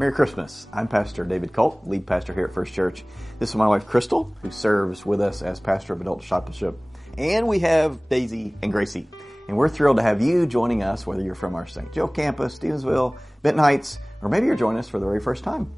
Merry Christmas. I'm Pastor David Colt, lead pastor here at First Church. This is my wife Crystal, who serves with us as pastor of adult discipleship. And we have Daisy and Gracie. And we're thrilled to have you joining us, whether you're from our St. Joe campus, Stevensville, Benton Heights, or maybe you're joining us for the very first time.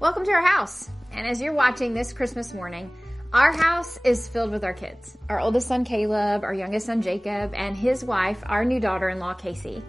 Welcome to our house. And as you're watching this Christmas morning, our house is filled with our kids. Our oldest son Caleb, our youngest son Jacob, and his wife, our new daughter-in-law Casey.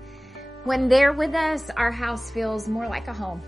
When they're with us, our house feels more like a home.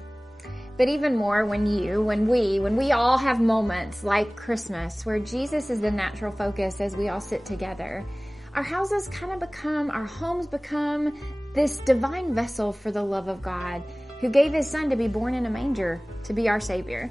But even more when you, when we, when we all have moments like Christmas where Jesus is the natural focus as we all sit together, our houses kind of become, our homes become this divine vessel for the love of God who gave his son to be born in a manger to be our savior.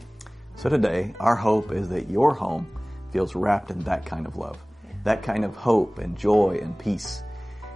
So today, our hope is that your home feels wrapped in that kind of love, that kind of hope and joy and peace.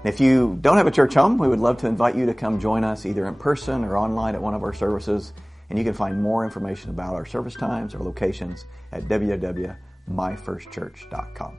And if you don't have a church home, we would love to invite you to come join us either in person or online at one of our services. And you can find more information about our service times or locations at www.myfirstchurch.com.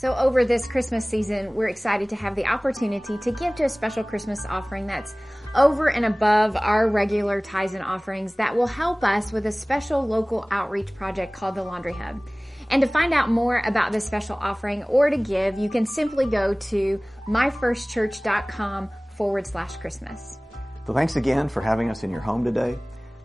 So over this Christmas season, we're excited to have the opportunity to give to a special Christmas offering that's over and above our regular tithes and offerings that will help us with a special local outreach project called the Laundry Hub. And to find out more about this special offering or to give, you can simply go to myfirstchurch.com forward slash Christmas. So thanks again for having us in your home today.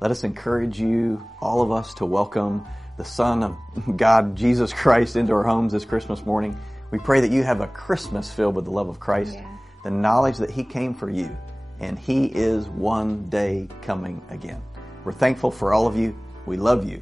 Let us encourage you, all of us, to welcome the Son of God, Jesus Christ, into our homes this Christmas morning. We pray that you have a Christmas filled with the love of Christ, Yeah. the knowledge that He came for you, and He is one day coming again. We're thankful for all of you. We love you.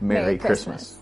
Merry, Merry Christmas.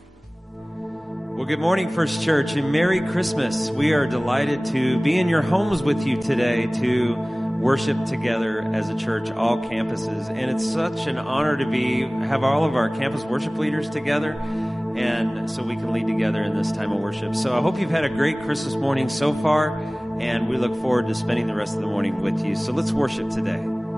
Christmas. Well, good morning, First Church, and Merry Christmas. We are delighted to be in your homes with you today to worship together as a church, all campuses. And it's such an honor to be have all of our campus worship leaders together, and so we can lead together in this time of worship. So I hope you've had a great Christmas morning so far, and we look forward to spending the rest of the morning with you. So let's worship today.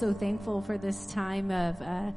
So thankful for this time of uh,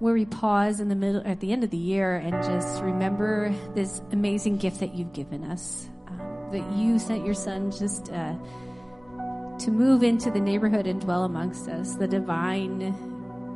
where we pause in the middle, at the end of the year, and just remember this amazing gift that you've given us. Um, that you sent your Son just uh, to move into the neighborhood and dwell amongst us. The divine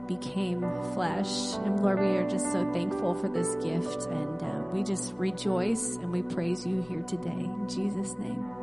became flesh, and Lord, we are just so thankful for this gift, and uh, we just rejoice and we praise you here today in Jesus' name.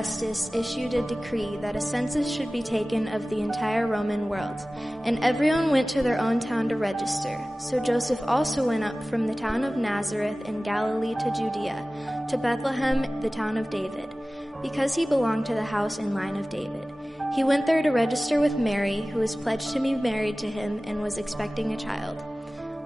Augustus issued a decree that a census should be taken of the entire Roman world, and everyone went to their own town to register. So Joseph also went up from the town of Nazareth in Galilee to Judea, to Bethlehem, the town of David, because he belonged to the house and line of David. He went there to register with Mary, who was pledged to be married to him and was expecting a child.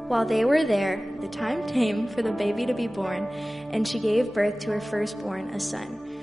While they were there, the time came for the baby to be born, and she gave birth to her firstborn, a son.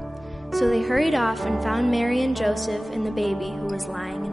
So they hurried off and found Mary and Joseph and the baby who was lying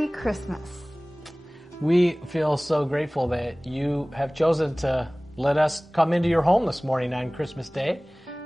Merry Christmas. We feel so grateful that you have chosen to let us come into your home this morning on Christmas Day,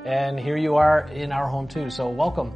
and here you are in our home too. So welcome.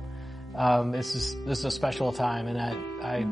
Um, this is this is a special time, and I, I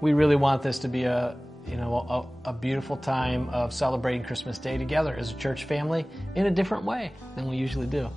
we really want this to be a you know a, a beautiful time of celebrating Christmas Day together as a church family in a different way than we usually do.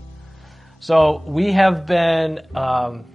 So we have been um,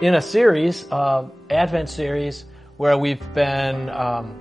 in a series, uh, Advent series, where we've been um,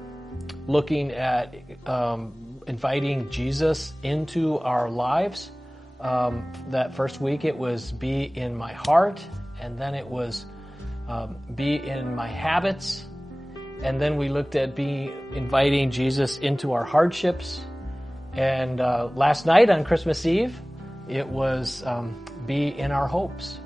looking at um, inviting Jesus into our lives. Um, that first week it was be in my heart, and then it was um, be in my habits, and then we looked at be inviting Jesus into our hardships. And uh, last night on Christmas Eve, it was um, be in our hopes.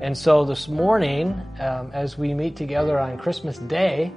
And so this morning, um, as we meet together on Christmas Day,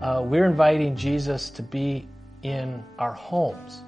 uh, we're inviting Jesus to be in our homes.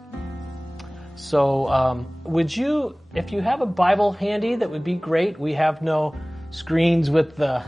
So, um, would you, if you have a Bible handy, that would be great. We have no screens with the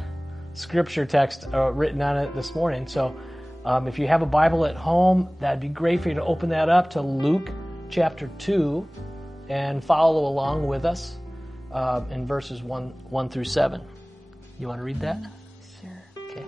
scripture text uh, written on it this morning. So, um, if you have a Bible at home, that'd be great for you to open that up to Luke chapter 2 and follow along with us uh, in verses 1, 1 through 7. You want to read that? Sure. Okay.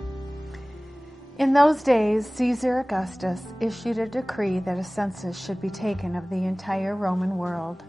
In those days, Caesar Augustus issued a decree that a census should be taken of the entire Roman world.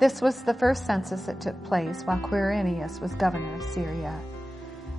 This was the first census that took place while Quirinius was governor of Syria.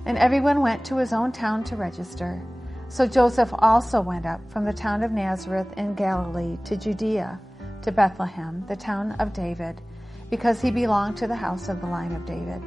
And everyone went to his own town to register. So Joseph also went up from the town of Nazareth in Galilee to Judea, to Bethlehem, the town of David, because he belonged to the house of the line of David.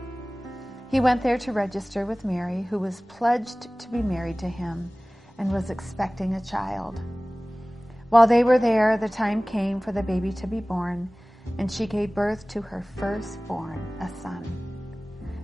He went there to register with Mary, who was pledged to be married to him and was expecting a child. While they were there, the time came for the baby to be born, and she gave birth to her firstborn, a son.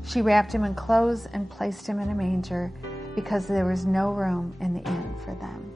She wrapped him in clothes and placed him in a manger because there was no room in the inn for them.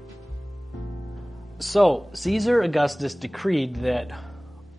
So, Caesar Augustus decreed that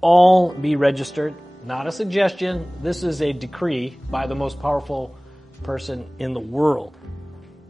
all be registered. Not a suggestion, this is a decree by the most powerful person in the world.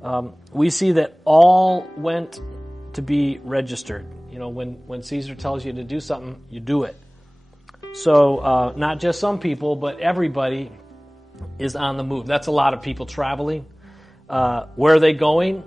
Um, we see that all went to be registered. You know, when, when Caesar tells you to do something, you do it. So, uh, not just some people, but everybody is on the move. That's a lot of people traveling. Uh, where are they going?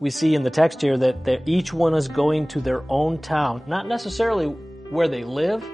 We see in the text here that, that each one is going to their own town, not necessarily where they live,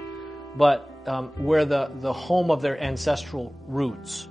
but um, where the, the home of their ancestral roots.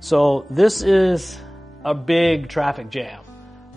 So this is a big traffic jam.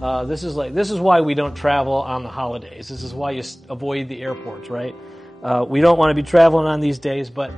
Uh, this is like this is why we don't travel on the holidays. This is why you avoid the airports, right? Uh, we don't want to be traveling on these days, but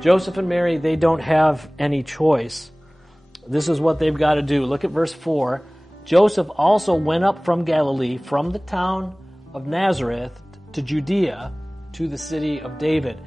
Joseph and Mary they don't have any choice. This is what they've got to do. Look at verse four. Joseph also went up from Galilee, from the town of Nazareth to Judea, to the city of David,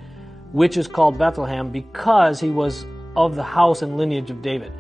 which is called Bethlehem, because he was of the house and lineage of David.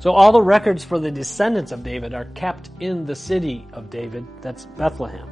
So all the records for the descendants of David are kept in the city of David, that's Bethlehem.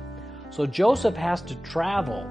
So Joseph has to travel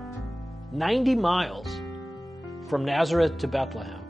90 miles from Nazareth to Bethlehem.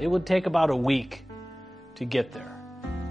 It would take about a week to get there.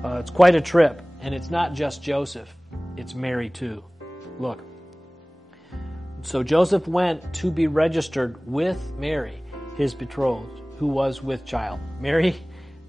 Uh, it's quite a trip, and it's not just Joseph, it's Mary too. Look. So Joseph went to be registered with Mary, his betrothed, who was with child. Mary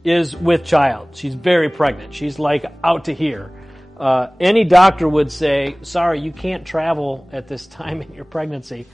is with child. She's very pregnant. She's like out to here. Uh, any doctor would say, sorry, you can't travel at this time in your pregnancy,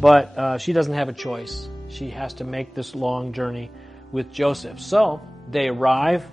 but uh, she doesn't have a choice. She has to make this long journey with Joseph. So they arrive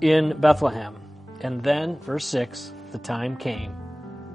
in Bethlehem. And then, verse 6, the time came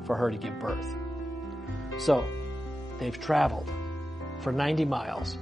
for her to give birth. So they've traveled for 90 miles.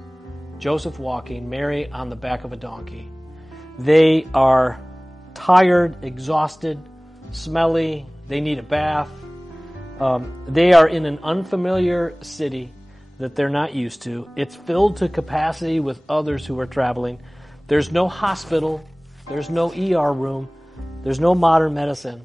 Joseph walking, Mary on the back of a donkey. They are tired, exhausted, smelly. They need a bath. Um, they are in an unfamiliar city that they're not used to. It's filled to capacity with others who are traveling. There's no hospital. There's no ER room. There's no modern medicine.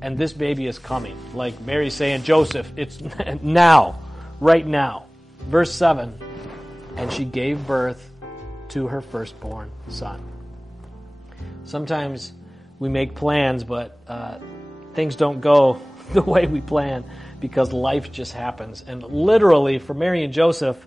And this baby is coming. Like Mary saying, Joseph, it's now, right now. Verse 7 And she gave birth to her firstborn son. Sometimes we make plans, but uh, things don't go the way we plan because life just happens. And literally, for Mary and Joseph,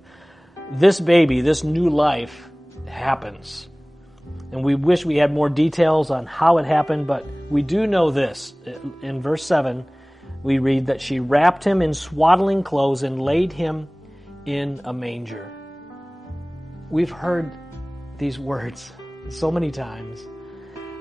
this baby, this new life happens. And we wish we had more details on how it happened, but we do know this. In verse 7, we read that she wrapped him in swaddling clothes and laid him in a manger. We've heard these words so many times.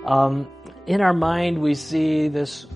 Um, in our mind, we see this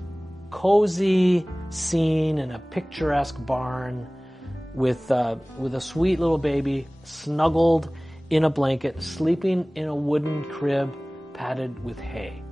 cozy scene in a picturesque barn with, uh, with a sweet little baby snuggled in a blanket, sleeping in a wooden crib padded with hay.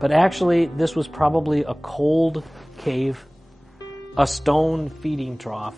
But actually, this was probably a cold cave, a stone feeding trough.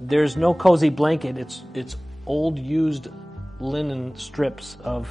There's no cozy blanket. It's it's old used linen strips of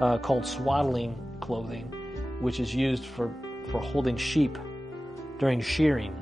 uh, called swaddling clothing, which is used for for holding sheep during shearing.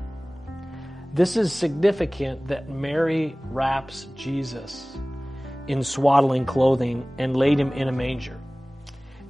This is significant that Mary wraps Jesus in swaddling clothing and laid him in a manger.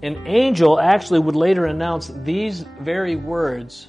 An angel actually would later announce these very words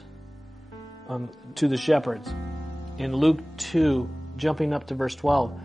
um, to the shepherds in Luke 2, jumping up to verse 12.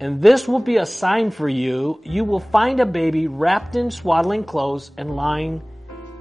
And this will be a sign for you. You will find a baby wrapped in swaddling clothes and lying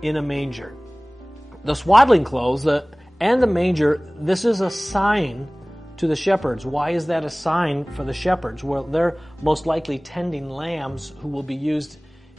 in a manger. The swaddling clothes uh, and the manger, this is a sign to the shepherds. Why is that a sign for the shepherds? Well, they're most likely tending lambs who will be used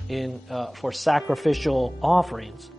in uh, for sacrificial offerings.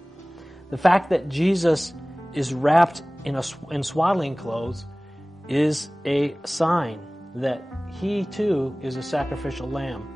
The fact that Jesus is wrapped in a in swaddling clothes is a sign that he too is a sacrificial lamb.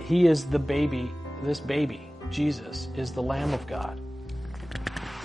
He is the baby. This baby, Jesus, is the Lamb of God.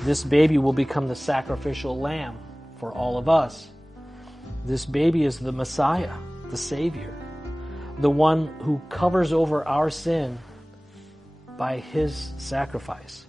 This baby will become the sacrificial lamb for all of us. This baby is the Messiah, the Savior, the one who covers over our sin by his sacrifice.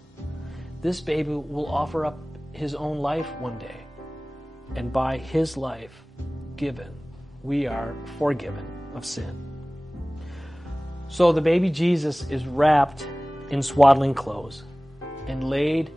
This baby will offer up his own life one day, and by his life given, we are forgiven of sin. So the baby Jesus is wrapped in swaddling clothes and laid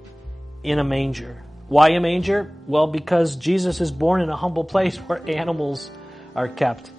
in a manger. Why a manger? Well, because Jesus is born in a humble place where animals are kept.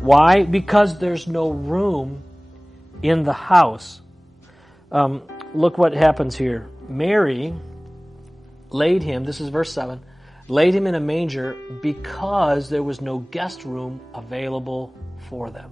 Why? Because there's no room in the house. Um, look what happens here. Mary laid him, this is verse 7, laid him in a manger because there was no guest room available for them.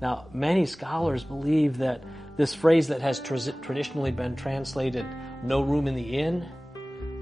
Now, many scholars believe that this phrase that has tra- traditionally been translated, no room in the inn,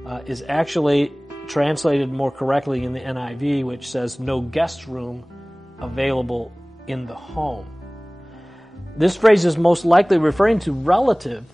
uh, is actually translated more correctly in the NIV, which says no guest room available in the home. This phrase is most likely referring to relatives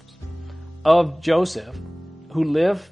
of Joseph who live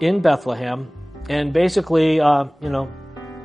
in Bethlehem, and basically, uh, you know,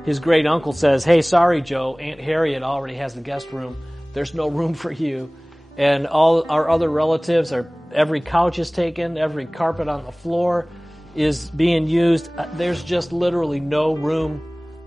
his great uncle says, "Hey, sorry, Joe, Aunt Harriet already has the guest room. There's no room for you." And all our other relatives are every couch is taken, every carpet on the floor is being used. Uh, There's just literally no room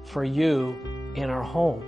for you in our home.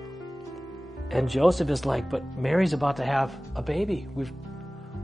And Joseph is like, but Mary's about to have a baby. We've,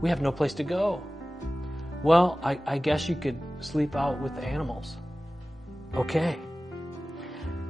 we have no place to go. Well, I, I guess you could sleep out with the animals. Okay.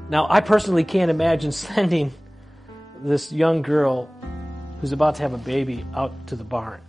Now, I personally can't imagine sending this young girl who's about to have a baby out to the barn.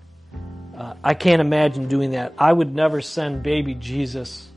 Uh, I can't imagine doing that. I would never send baby Jesus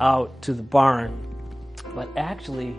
out to the barn. But actually,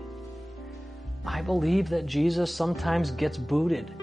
I believe that Jesus sometimes gets booted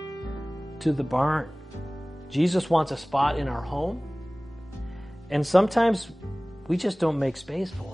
to the barn. Jesus wants a spot in our home, and sometimes we just don't make space for.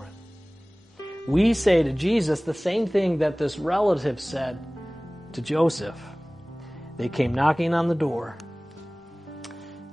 We say to Jesus the same thing that this relative said to Joseph. They came knocking on the door,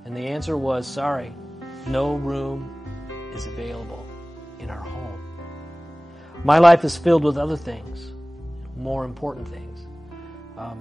and the answer was sorry, no room is available in our home. My life is filled with other things, more important things. Um,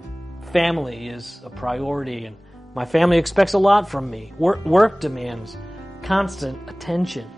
family is a priority, and my family expects a lot from me. Work, work demands constant attention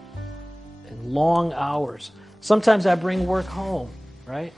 and long hours. Sometimes I bring work home, right?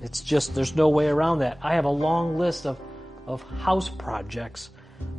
It's just, there's no way around that. I have a long list of, of house projects,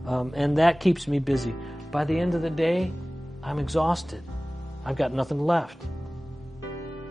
um, and that keeps me busy. By the end of the day, I'm exhausted. I've got nothing left.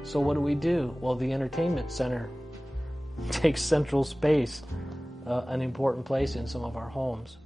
So what do we do? Well, the entertainment center takes central space, uh, an important place in some of our homes.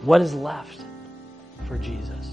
What is left for Jesus?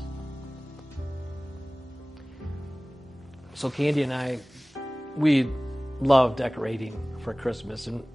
So Candy and I, we love decorating for Christmas, and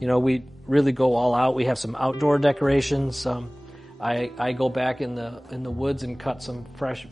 you know we really go all out. We have some outdoor decorations. Um, I I go back in the in the woods and cut some fresh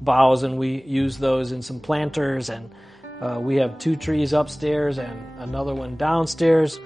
boughs, and we use those in some planters. And uh, we have two trees upstairs and another one downstairs.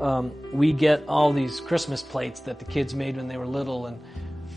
Um, we get all these Christmas plates that the kids made when they were little, and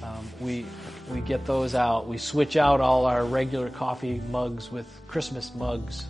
um, we we get those out. We switch out all our regular coffee mugs with Christmas mugs.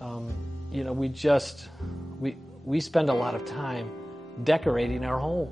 Um, you know, we just we we spend a lot of time decorating our home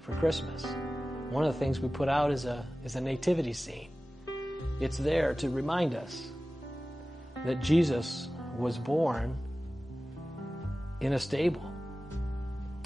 for Christmas. One of the things we put out is a is a nativity scene. It's there to remind us that Jesus was born in a stable.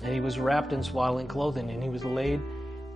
And he was wrapped in swaddling clothing and he was laid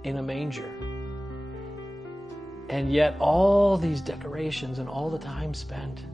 in a manger. And yet, all these decorations and all the time spent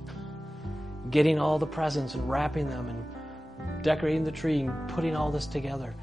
getting all the presents and wrapping them and decorating the tree and putting all this together,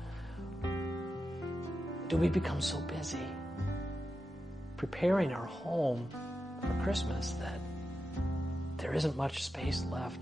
do we become so busy preparing our home for Christmas that there isn't much space left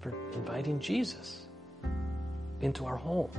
for inviting Jesus into our home?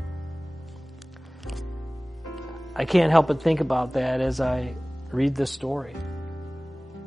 I can't help but think about that as I read this story.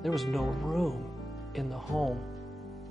There was no room in the home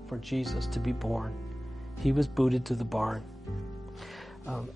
for Jesus to be born. He was booted to the barn. Um,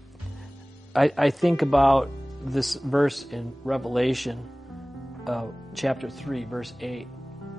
I, I, think about this verse in Revelation, uh, chapter 3, verse 8,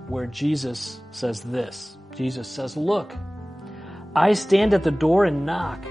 where Jesus says this Jesus says, Look, I stand at the door and knock.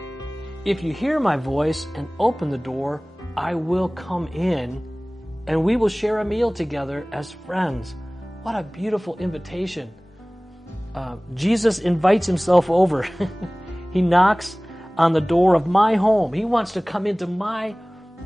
If you hear my voice and open the door, I will come in and we will share a meal together as friends. What a beautiful invitation. Uh, Jesus invites himself over. he knocks on the door of my home. He wants to come into my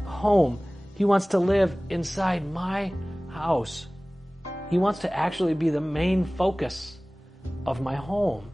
home. He wants to live inside my house. He wants to actually be the main focus of my home.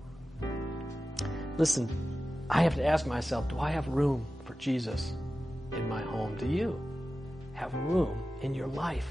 Listen, I have to ask myself do I have room for Jesus in my home? Do you have room in your life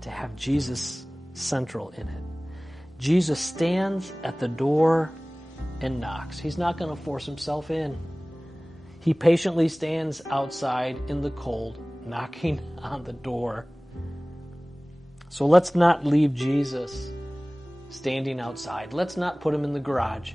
to have Jesus central in it? Jesus stands at the door and knocks. He's not going to force himself in. He patiently stands outside in the cold, knocking on the door. So let's not leave Jesus standing outside. Let's not put him in the garage.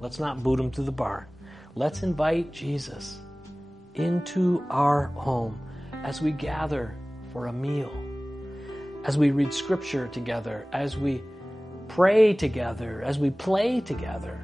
Let's not boot him to the barn. Let's invite Jesus into our home as we gather for a meal, as we read scripture together, as we pray together, as we play together,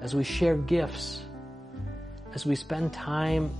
as we share gifts, as we spend time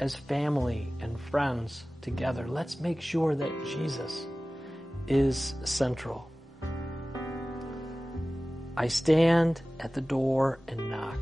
as family and friends together. Let's make sure that Jesus is central. I stand at the door and knock.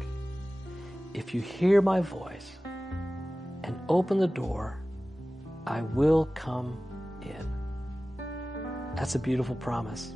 If you hear my voice and open the door, I will come in. That's a beautiful promise.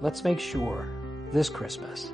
Let's make sure this Christmas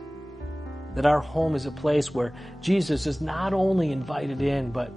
that our home is a place where Jesus is not only invited in, but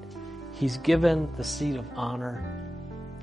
he's given the seat of honor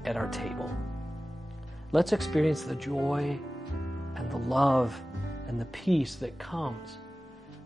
at our table. Let's experience the joy and the love and the peace that comes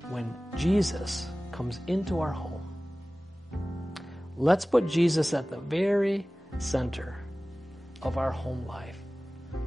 when Jesus comes into our home. Let's put Jesus at the very center of our home life.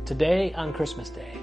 Today on Christmas Day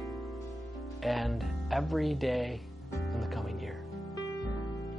and every day in the coming year.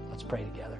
Let's pray together.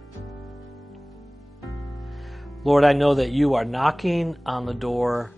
Lord, I know that you are knocking on the door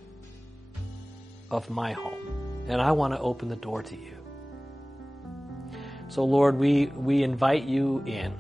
of my home, and I want to open the door to you. So, Lord, we, we invite you in.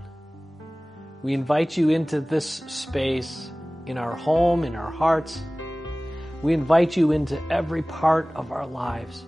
We invite you into this space in our home, in our hearts. We invite you into every part of our lives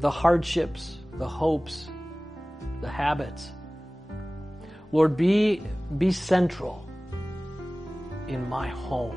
the hardships, the hopes, the habits. Lord, be, be central in my home.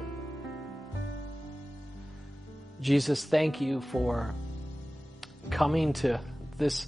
Jesus, thank you for coming to this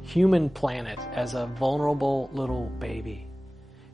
human planet as a vulnerable little baby,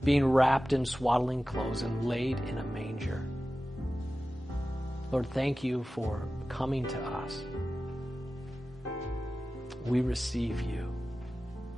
being wrapped in swaddling clothes and laid in a manger. Lord, thank you for coming to us. We receive you.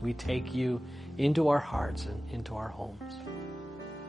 We take you into our hearts and into our homes.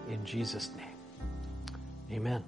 In Jesus' name, amen.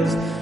eyes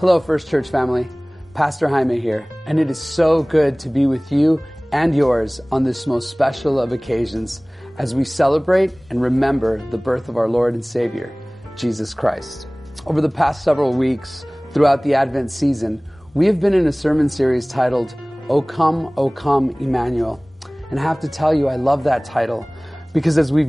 Hello, First Church family. Pastor Jaime here, and it is so good to be with you and yours on this most special of occasions as we celebrate and remember the birth of our Lord and Savior, Jesus Christ. Over the past several weeks, throughout the Advent season, we have been in a sermon series titled, O Come, O Come, Emmanuel. And I have to tell you, I love that title because, as we've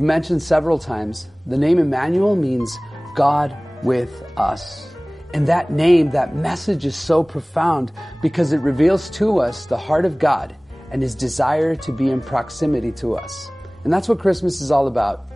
mentioned several times, the name Emmanuel means God with us. And that name, that message is so profound because it reveals to us the heart of God and his desire to be in proximity to us. And that's what Christmas is all about.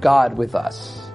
God with us.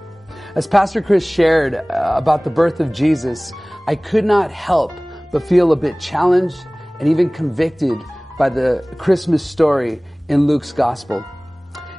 As Pastor Chris shared uh, about the birth of Jesus, I could not help but feel a bit challenged and even convicted by the Christmas story in Luke's gospel.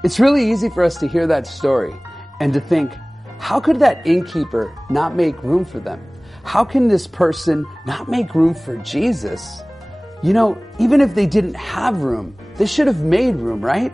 It's really easy for us to hear that story and to think, how could that innkeeper not make room for them? How can this person not make room for Jesus? You know, even if they didn't have room, they should have made room, right?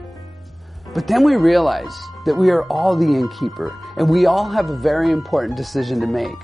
But then we realize that we are all the innkeeper and we all have a very important decision to make.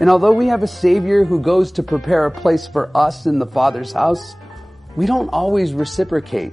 And although we have a Savior who goes to prepare a place for us in the Father's house, we don't always reciprocate.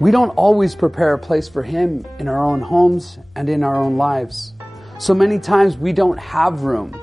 We don't always prepare a place for Him in our own homes and in our own lives. So many times we don't have room.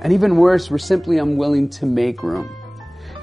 And even worse, we're simply unwilling to make room.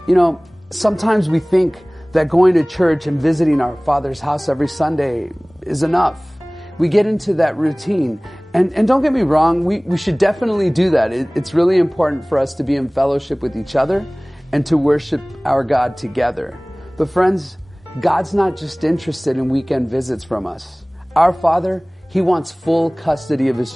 You know, sometimes we think that going to church and visiting our Father's house every Sunday is enough. We get into that routine. And, and don't get me wrong, we, we should definitely do that. It, it's really important for us to be in fellowship with each other and to worship our God together. But friends, God's not just interested in weekend visits from us. Our Father, He wants full custody of His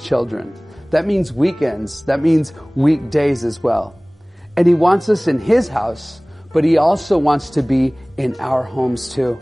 children. That means weekends. That means weekdays as well. And He wants us in His house, but He also wants to be in our homes too.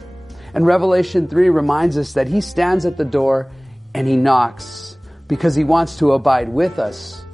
And Revelation 3 reminds us that He stands at the door and He knocks because He wants to abide with us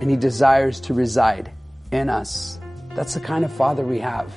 and He desires to reside in us. That's the kind of Father we have.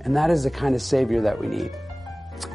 And that is the kind of Savior that we need.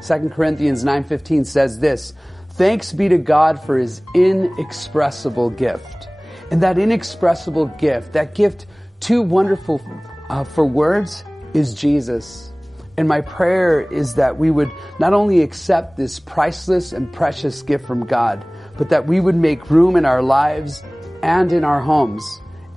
2 Corinthians 9:15 says this, "Thanks be to God for his inexpressible gift." And that inexpressible gift, that gift too wonderful uh, for words is Jesus. And my prayer is that we would not only accept this priceless and precious gift from God, but that we would make room in our lives and in our homes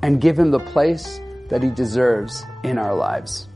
and give him the place that he deserves in our lives.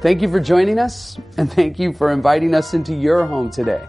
Thank you for joining us and thank you for inviting us into your home today.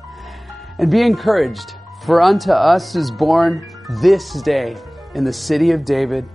And be encouraged, for unto us is born this day in the city of David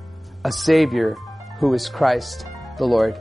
a Savior who is Christ the Lord.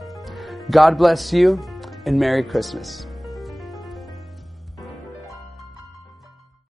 God bless you and Merry Christmas.